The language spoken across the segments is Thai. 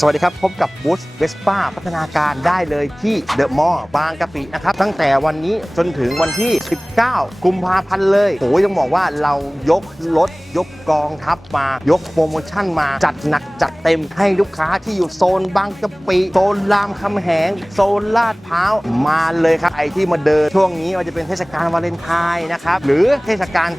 สวัสดีครับ พบกับบูธเวสป้าพัฒนาการได้เลยที่เดอะมอลล์บางกะปินะครับ ตั้งแต่วันนี้จนถึงวันที่ 19 กุมภาพันธ์เลยโอ้ยต้องบอกว่าเรายกรถยกกองทัพมายกโปรโมชั่นมาจัดหนักจัดเต็มให้ลูกค้าที่อยู่โซนบางกะปิโซนรามคำแหง โซนลาดพร้าวมาเลยครับไอที่มาเดินช่วงนี้ว่าจะเป็นเทศกาลวาเลนไทน์นะครับหรือเทศกาล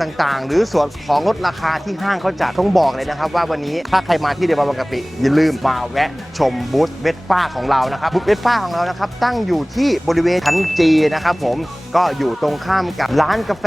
ต่างๆ หรือส่วนของลดราคาที่ห้างเขาจัดต้องบอกเลยนะครับว่าวันนี้ถ้าใครมาที่เดอะมอลล์บางกะปิอย่าลืมมาแวะชมบูธเวสป้าของเรานะครับบูธเวสป้าของเรานะครับตั้งอยู่ที่บริเวณชั้นจีนะครับผมก็อยู่ตรงข้ามกับร้านกาแฟ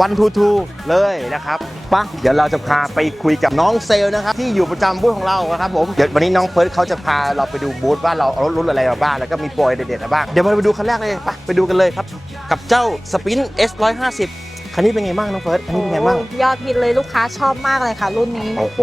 วันทูทูเลยนะครับปะเดี๋ยวเราจะพาไปคุยกับน้องเซลนะครับที่อยู่ประจำบูธของเรานะครับผมเดี๋ยววันนี้น้องเฟิร์สเขาจะพาเราไปดูบูธว่าเราเอารถรุ่นอะไรมาบ้างแล้วก็มีโปรเด็ดๆอะไรบ้างเดี๋ยวเราไปดูคันแรกเลยไปไปดูกันเลยครับกับเจ้าสปิน S 150 คันนี้เป็นไงบ้างน้องเฟิร์สคันนี้เป็นไงบ้างโอ้ยอดฮิตเลยลูกค้าชอบมากเลยค่ะ รุ่นนี้ โอ้โห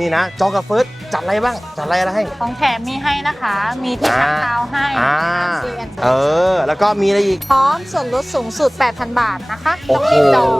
นี่นะ จองกับเฟิร์สจัดอะไรบ้าง จัดอะไรอะไรให้ ของแถมมีให้นะคะ มีที่พักเท้าให้อ่า CN เออ แล้วก็มีอะไรอีก พร้อมส่วนลดสูงสุด 8,000 บาทนะคะโอ้ต้องโห รีบจอง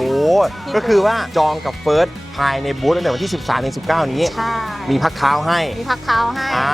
ก็คือว่าจองกับเฟิร์สภายในบูธตั้งแต่วันที่ 13ถึง19 นี้ ใช่ มีพักเท้าให้ มีพักเท้าให้ อ่า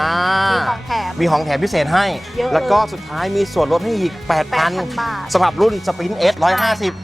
มีของแถม มีของแถมพิเศษให้ เยอะเลย แล้วก็สุดท้ายมีส่วนลดให้อีก 8,000 8,000 บาท สำหรับรุ่นสปิน S 150ใช่โอ้โ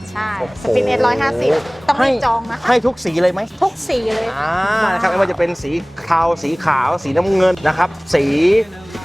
หส ปินเอร้อยห้าสิบต้องรีบจองนะคะให้ทุกสีเลยไหมทุกสีเลยอ่านะครับไม่ว่าจะเป็นสีเทาสีขาว สีน้ำเงินนะครับ สี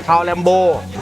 เทาแลมโบ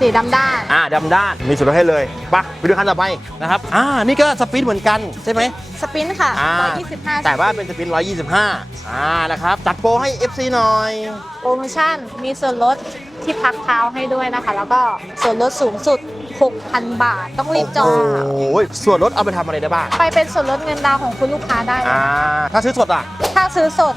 สีดำด้าน อ่าดำด้าน มีส่วนลดให้เลยไปะไปดูคันต่อไปนะครับ อ่า นี่ก็สปินเหมือนกันใช่ไหมสปินค่ะอ่า125 แต่ว่าเป็นสปิน 125 อ่า นะครับ จัดโปรให้ FC หน่อย โปรโมชั่น มีส่วนลดที่พักเท้าให้ด้วยนะคะ แล้วก็ส่วนลดสูงสุด 6,000 บาท ต้องรีบจองค่ะโอ้ยส่วนลดเอาไปทำอะไรได้บ้าง ไปเป็นส่วนลดเงินดาวน์ของคุณลูกค้าได้เลยอ่า ถ้าซื้อสดอะ ถ้าซื้อสด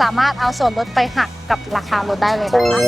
สามารถเอาส่วนลดไปหักกับราคารถได้เลยโอ้นะคะ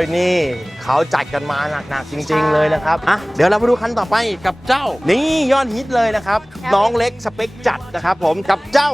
ยนี่เขาจัดกันมาหนักๆจริง ๆ เลยนะครับอะเดี๋ยวเราไปดูคันต่อไปกับเจ้า นี่ยอดฮิตเลยนะครับ น้องเล็กสเปคจัดนะครับผมกับเจ้า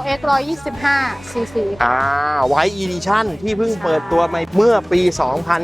LX 125 cc อ่าไวอีดิชั่นที่เพิ่งเปิดตัวมาเมื่อปี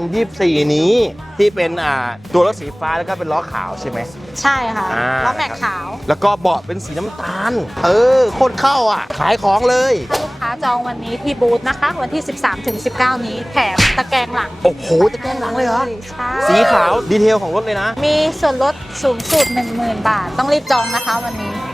2024 นี้ ที่เป็นอ่าตัวรถสีฟ้าแล้วก็เป็นล้อขาวใช่ไหม ใช่ค่ะอ่าแล้วแม็กขาว แล้วก็เบาะเป็นสีน้ำตาล เออโคตรเข้าอะ ขายของเลย ถ้าลูกค้าจองวันนี้ที่บูธนะคะ วันที่ 13ถึง19 นี้แถมตะแกรงหลังโอ้โหตะแกรงหลังเลยเหรอ ใช่สีขาวดีเทลของรถเลยนะ มีส่วนลดสูงสุด 10,000 บาท ต้องรีบจองนะคะวันนี้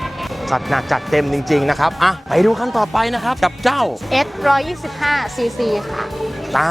จัดหนักจัดเต็มจริง ๆ นะครับ อะ ไปดูคันต่อไปนะครับ กับเจ้า S 125 cc ค่ะ อ่า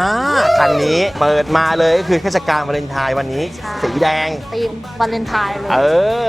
คันนี้เปิดมาเลยก็คือเทศกาลวาเลนไทน์วันนี้ ใช่ สีแดงธีมวาเลนไทน์เลย เอ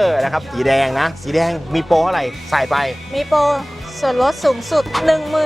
อ นะครับ สีแดงนะ สีแดงมีโปรเท่าไหร่ใส่ไป มีโปรส่วนลดสูงสุด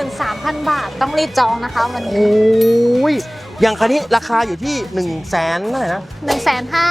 13,000 บาท ต้องรีบจองนะคะวันโอนี้้ย อย่างคันนี้ราคาอยู่ที่1นึ่งแสนเท่าไหร่นะ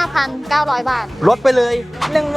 15,900 บาท ลดไปเลย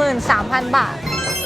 13,000 บาท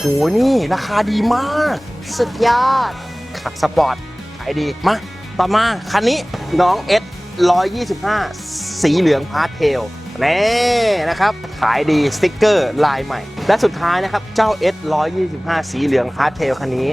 โหนี่ราคาดีมาก สุดยอดขับสปอร์ตขายดี มา ต่อมา คันนี้น้อง S 125 สีเหลืองพาสเทลแน่นะครับ ขายดีสติ๊กเกอร์ลายใหม่ และสุดท้ายนะครับ เจ้า S 125 สีเหลืองพาสเทลคันนี้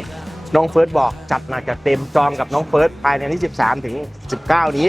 น้องเฟิร์สบอกจัดหนักจัดเต็มจองกับน้องเฟิร์สภายในวันที่ 13 ถึง 19 นี้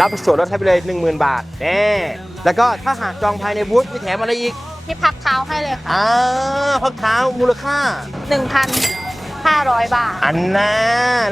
รับส่วนลดให้ไปเลย 10,000 บาทแน่แล้วก็ถ้าหากจองภายในบูธมีแถมอะไรอีกที่พักเท้าให้เลยค่ะ อ่าพักเท้ามูลค่า 1,500 บาท อันน่า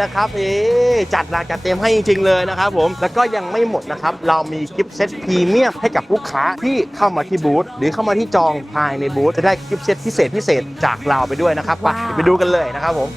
นะครับเอ๊ะจัดหนักจัดเต็มให้จริง ๆ เลยนะครับผมแล้วก็ยังไม่หมดนะครับ เรามีกิฟต์เซตพรีเมียมให้กับลูกค้าที่เข้ามาที่บูธหรือเข้ามาที่จองภายในบูธจะได้กิฟต์เซตพิเศษพิเศษจากเราไปด้วยนะครับไปว้าว ไปดูกันเลยนะครับผม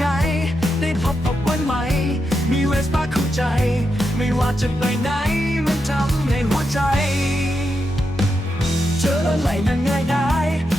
ใจ ได้พบกับวันใหม่ มีเวสป้าคู่ใจ ไม่ว่าจะไปไหน มันทำให้หัวใจ เจอแล้วไหลนั้นง่ายได้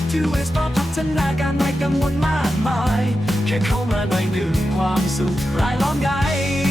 ที่เวสป้าพัฒนาการไม่กังวลมากมาย แค่เข้ามาหน่อยหนึ่งความสุขรายล้อมใยเ